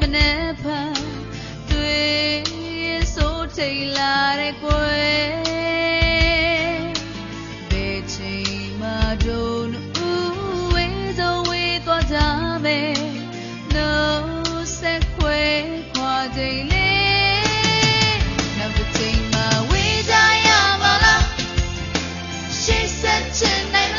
မနှက်ဖန်တွေ့ဆိုထိတ်လာ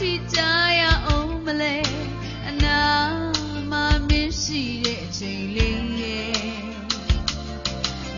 ထိကြရအောင်မလဲအနာမမင်းရှိတဲ့အချိန်လေးရဲ့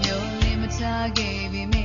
မျိုးလင်းမထားခဲ့ပြီ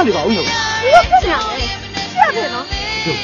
ကျုပ်ခဏလေးပါဦးလို့ဘာဖြစ်နေလဲပြတယ်နော်ကျုပ်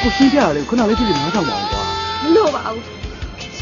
ကိုရှင်းပြရလေခဏလေးပြည့်ပြည့်နားထောင်ပါဦးကွာမလို့ပါဘူး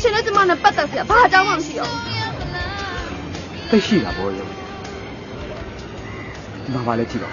ရှင်နဲ့ကျမနဲ့ပတ်သက်စရာဘာအကြောင်းမှမရှိတော့ဘူးသိရှိတာပေါ့ရုပ်ဒီမှာပါလဲကြည့်ပါ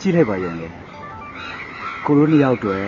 ကြည့်လိုက်ပါရင်လေကိုလိုနှစ်ယောက်အတွေ့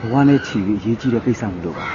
ဘဝနဲ့ချီပြီးအရေးကြီးတဲ့ကိစ္စမျိုးလို့ပါ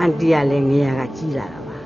အန်တီကလည်းငရာကကြီးလာတာပါ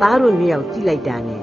သားတို့နှစ်ယောက်ကြည့်လိုက်တာနဲ့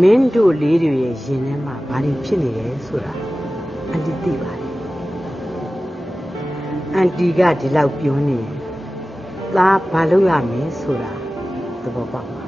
မင်းတို့လေးတွေရဲ့ရင်ထဲမှာဘာတွေဖြစ်နေလဲဆိုတာအန်တီသိပါတယ်အန်တီကဒီလောက်ပြောနေရင်သားဘာလုပ်ရမလဲဆိုတာသဘောပေါက်ပါ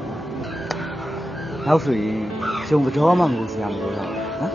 နောက်ဆိုရင်ဂျုံကတော့မှငိုစရာမလိုတော့ဘူးနော်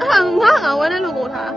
အာငါငါဝဲနေလို့ပို့ထား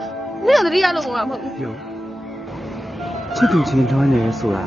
နင့်ကတတိယလို့ပို့တာမဟုတ်ဘူးပြုတ် ချစ်သူချင်းတွန်းနေဆိုတာ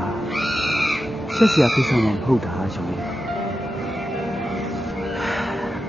ဆက်စရာကိစ္စမှမဟုတ်တာရှင်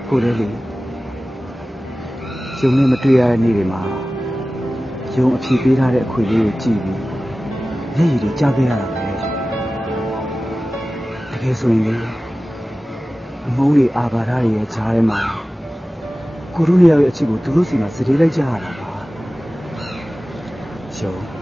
ကိုယ်လေလေဂျုံနဲ့မတွေ့ရတဲ့နေ့တွေမှာဂျုံအဖြေပေးထားတဲ့အခွေလေးကိုကြည့်ပြီးမျက်ရည်တွေကြားပေးရတာပဲရှင်တကယ်ဆိုရင်လေအမုန်းတွေအာဘာဒတွေရဲ့ကြားထဲမှာကိုတို့နှစ်ယောက်ရဲ့အချစ်ကိုသူတို့စီမှာစတေးလိုက်ကြရတာပါရှုံးတက်တက်လုံးအတွက်ကိုယ်စကားလေးတစ်ခုပြောမယ်။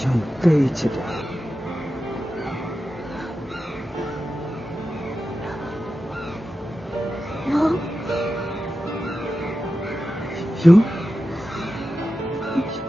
ရုံသိချစ်တယ်နော်။ရုံ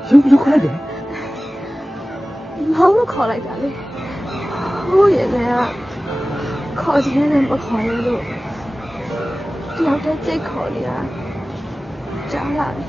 ရုံဘယ်လိုခေါ်လိုက်တယ်မောင်လို့ခေါ်လိုက်တာလေဟိုးရဲ့ကခေါ်ခြင်းနဲ့ မခေါ်ရလို့တယောက်တည်းကြိတ်ခေါ်နေတာကြားလာပြီ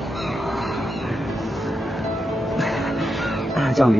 အားကြောင့်